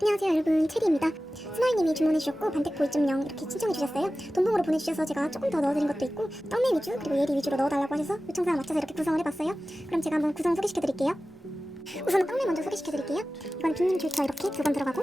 안녕하세요 여러분. 체리입니다. 스마일님이 주문해주셨고 반대포 2.0 이렇게 신청해주셨어요. 돈봉으로 보내주셔서 제가 조금 더 넣어드린 것도 있고 떡메 위주 그리고 예리 위주로 넣어달라고 하셔서 요청사항 맞춰서 이렇게 구성을 해봤어요. 그럼 제가 한번 구성 소개시켜드릴게요. 우선 떡메 먼저 소개시켜드릴게요. 이건 빈님 출처 이렇게 두 번 들어가고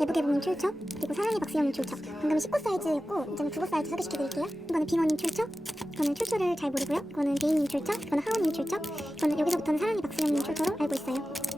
예쁘게 보면 출처 그리고 사랑의 박수영님 출처. 방금은 19 사이즈였고 이제는 95 사이즈 소개시켜드릴게요. 이거는 빙원님 출처. 이거는 출처를 잘 모르고요. 이거는 베이님 출처. 이거는 하원님 출처. 이거는 여기서부터는 사랑의 박수영님 출처로 알고 있어요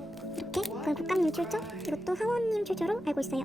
이렇게 그건 국감님 출처 이것도 하원님 출처로 알고 있어요.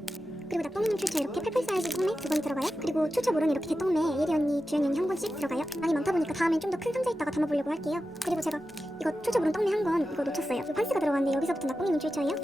그리고 나뽕이님 출처 이렇게 88 사이즈 떡메 두번 들어가요. 그리고 출처 모르는 이렇게 대떡메 예리 언니 주연이 언니 한 번씩 들어가요. 많이 많다 보니까 다음엔 좀 더 큰 상자 있다가 담아보려고 할게요. 그리고 제가 이거 출처 모르는 떡메 한건 이거 놓쳤어요. 이거 판스가 들어갔는데 여기서부터 나뽕이님 출처예요?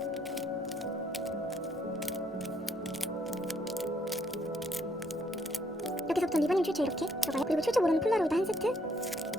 여기서부터 리버님 출처 이렇게 들어가요. 그리고 출처 모르는 폴라로이드 한 세트.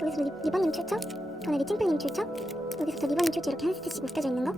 여기서 리, 리버님 출처 이거는 리팅플님 출처 여기서부터 리버님 출처 이렇게 한 세트씩 묶여져 있는 거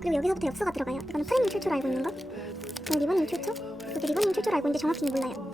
그리고 여기서부터 엽서가 들어가요. 이거는 프레님 출처로 알고 있는 거. 이건 리버님 출처. 이것도 리버님 출처로 알고 있는데 정확히는 몰라요.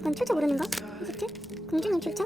이건 출처 모르는 거. 세트. 공주님 출처.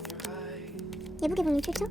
예부개봉님 출처.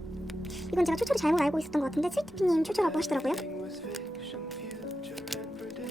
이건 제가 출처를 잘못 알고 있었던 것 같은데 스위트피님 출처라고 하시더라고요.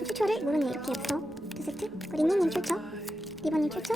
출처를 모르네 이렇게 엽서 두 세트. 그리고 린니님 출처. 리버님 출처.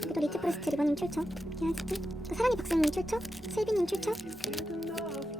그리고 리트프로스트 리버님 출처. 이렇게 한 세트. 그 사랑의 박수님 출처. 슬비님 출처.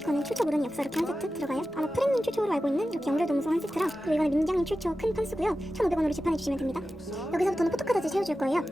이거는 출처 모르는 엽서 이렇게 한 세트 들어가요. 아마 프렌님 출처로 알고 있는 이렇게 연결 동송 한 세트랑 그리고 이거는 민장님 출처 큰 판수고요. 1,500원으로 지판해 주시면 됩니다. 여기서부터는 포토카드를 채워줄 거예요.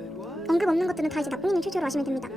언급 없는 것들은 다 이제 나쁜님 출처로 하시면 됩니다.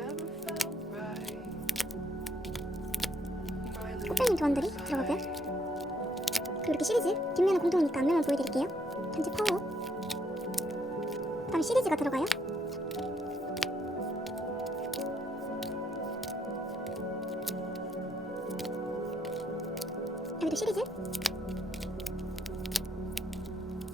꽃병님 교환들이 들어가고요. 그리고 이렇게 시리즈 뒷면은 공통이니까 앞면만 보여드릴게요. 편집 파워. 그다음에 시리즈가 들어가요.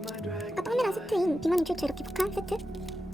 My drag, 아까 떡메랑 세트인 빙어님 출처 이렇게 북한 세트.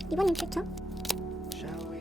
리버님 출처.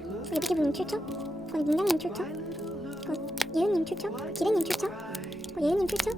look? 예비기부님 출처. 거기 민장님 출처. 그 예은님 출처. 기래님 출처. 그 예은님 출처.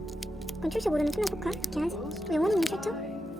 그건 출처 모르는 투명 포카 세. 그 영원이님 출처.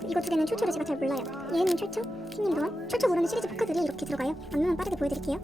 이거 두 개는 출처를 제가 잘 몰라요. 예은님 출처. 휘님 도원. 출처 모르는 시리즈 포카들이 이렇게 들어가요. 앞면만 빠르게 보여드릴게요.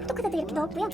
포토카드도 이렇게 넣었고요.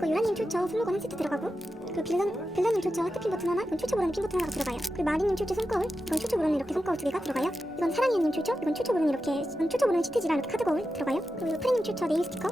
그 유라님 출처 20권 한 세트 들어가고 그 빌런, 빌런님 출처 하트핀 버튼 하나 이건 출처 모르는 핀 버튼 하나가 들어가요. 그리고 마리님 출처 손거울 이건 출처 모르는 이렇게 손거울 두 개가 들어가요. 이건 사랑이님 출처 이건 출처 모르는 이렇게 이건 출처 모르는 시트지랑 이렇게 카드 거울 들어가요. 그리고 프레님 출처 네일 스티커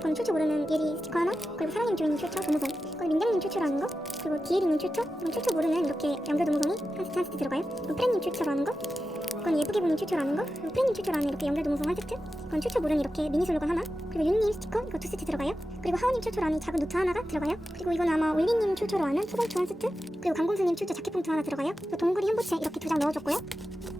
이건 출처 모르는 예리 스티커 하나 그리고 사랑님 주인님 출처 도무송 그리고 민장님 출처라는 거 그리고 디에리님 출처 이건 출처 모르는 이렇게 연결 도무송이 한 세트 한 세트 들어가요. 이건 프레님 출처라는 거이 건 예쁘게 보는 출처라는 거? 그리고 프레님 출처라는 이렇게 연결 동송 한 세트 이건 출처 모르는 이렇게 미니 슬로건 하나? 그리고 윤님 스티커? 이거 두 세트 들어가요? 그리고 하원님 출처라는 작은 노트 하나가 들어가요? 그리고 이건 아마 올리님 출처로 아는 소봉투 한 세트? 그리고 강공수님 출처 자켓 봉투 하나 들어가요? 그리고 동그리 현부채 이렇게 두 장 넣어줬고요.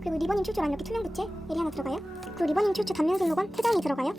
그리고 리버님 출처라는 이렇게 투명 부채? 예리 하나 들어가요? 그리고 리버님 출처 단면 슬로건 세 장이 들어가요?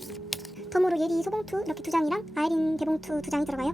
덤으로 예리 소봉투 이렇게 두 장이랑 아이린 대봉투 두 장이 들어가요?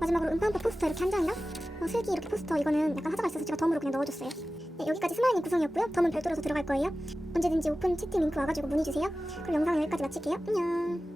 마지막으로 음파음파 포스터 이렇게 한 장이랑 어, 슬기 이렇게 포스터. 이거는 약간 하자가 있어서 제가 덤으로 그냥 넣어줬어요 네, 여기까지 스마일님 구성이었고요. 덤은 별도로서 들어갈 거예요. 언제든지 오픈 채팅 링크 와가지고 문의 주세요. 그럼 영상 여기까지 마칠게요. 안녕